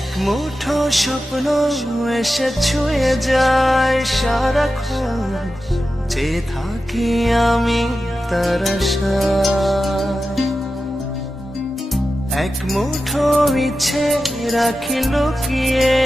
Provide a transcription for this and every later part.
এক মুঠো স্বপ্ন এসে ছুঁয়ে যায় সারা খুব যে থাকি আমি তার এক মুঠো ইচ্ছে রাখি লুকিয়ে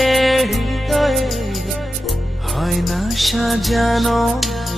হয় না সাজানো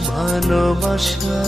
ভালোবাসা।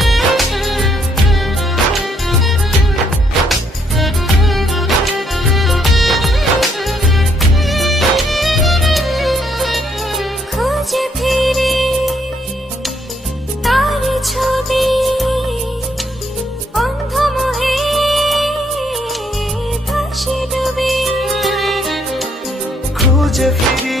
খুঁজে ফিরি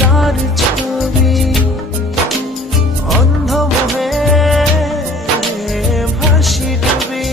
তার ছবি। অন্ধ মোহে ভাসি ডুবি।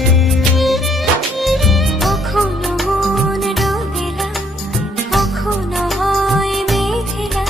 কখনো মন রঙিলা কখনো হয় মেঘিলা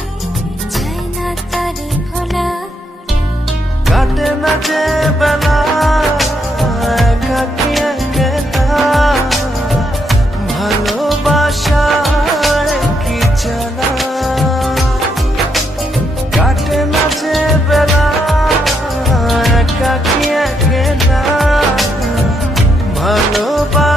চাই না তারি ভোলা। কাটে না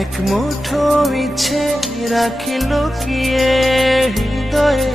এক মুঠো ইচ্ছে রাখিল কিয়ে হৃদয়ে?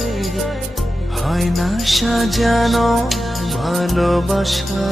হয় না সাজানো ভালোবাসা।